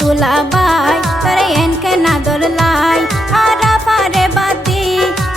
দুলাবাই তরে এনকে নাদর লাই আরা ফারে বাদি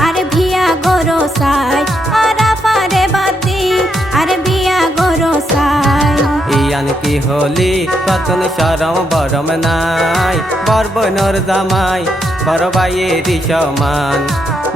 আরে ভিয়া গরো সাই। আরা ফারে বাদি আরে ভিয়া গরো সাই। ইয়ান কি হলি পাতন সরম বরম নাই। বরবনর জামাই বড় ভাইয়েরই সমান।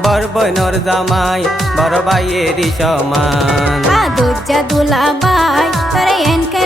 বরবনর জামাই বড় ভাইয়েরই সমান আদুজা দুলাবাই তরে এনকে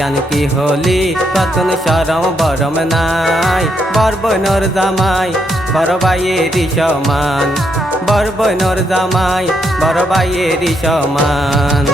ইয়ান কি হলি? পাতন সরম বরম নাই। বরবনর জামাই বড় ভাইয়েরই সমান। বরবনর জামাই বড় ভাইয়েরই সমান।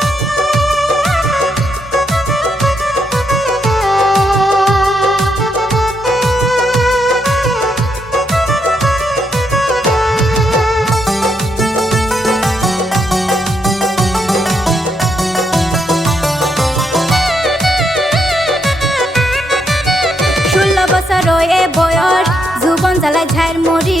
এ বয়স যুবন জ্বালায় ঝাইর মরি।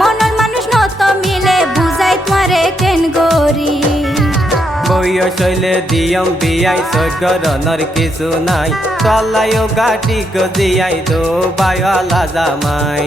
মনের মানুষ নত মিলে বুঝাই তোমারে কেন গরি। বইয় শৈলে দিয়ম বিয়াই সৈকরণর কিছু নাই। তলায়ও গাটি গজিয়াই দো বায়লা জামাই।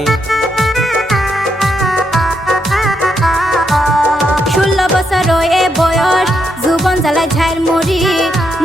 ষোলো বছর এ বয়স যুবন জ্বালায় ঝাইর মরি।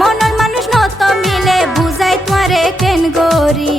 মনের মানুষ নত মিলে বুঝাই তোমারে কেন গরি।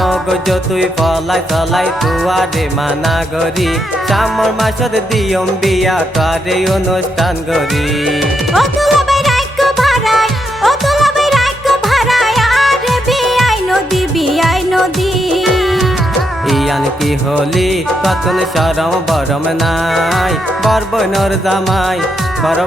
নগজ তুই ফলাই চলাই তুয়ারে মানা গরি সামর মাসত দিয়ম বিয়া তারে অনুষ্ঠান গরি ইয়ান কি হলি কতন সরম বরম নাই। বরবনর জামাই বড়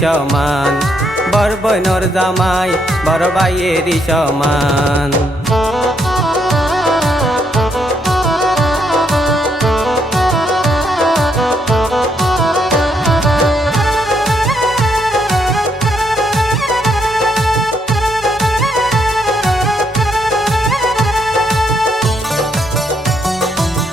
সমান। বরবনর জামাই বড় সমান।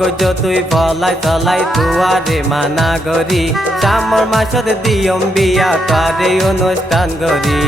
নগজ তুই ফলাই চলাই তুয়ারে মানা গরি সামর মাসত দিয়ম বিয়া তারে অনুষ্ঠান গরি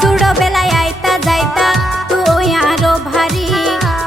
ছোট বেলায় আইতা যাইতা তুই আরও ভারী।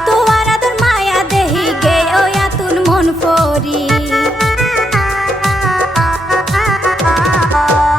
তোমার আদর মায়া দেহি গে ওয়া তুন মন ফরি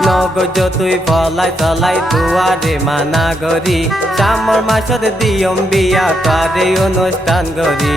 নগজ তুই ফলাই চলাই তুয়ারে মানা গরি সামর মাসত দিয়ম বিয়া তারে অনুষ্ঠান গরি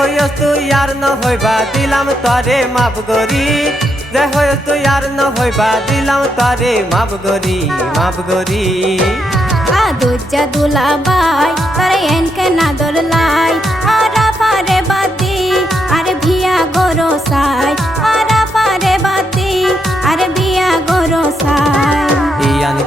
হইস তুই আর ন হইবা, দিলাম তরে মাপ গরি যে হইস তুই আর ন হইবা, দিলাম তরে মাপ গরি মাপ গরি দুজা দুলা বাই, তারে এনকে নাদর লাই আর পারে বাদি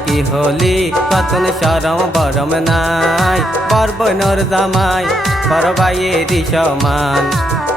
কি হলি? কতন সরম বরম নাই। বরবনর জামাই বড় ভাইয়েরই সমান।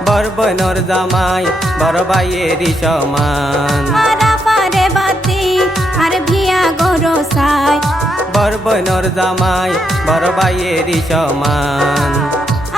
বরবনর জামাই বড় ভাইয়েরই সমান। বরবনর জামাই বড় ভাইয়েরই সমান।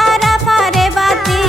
আরা ফারে বাদি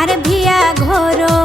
আরে ভিয়া ঘরো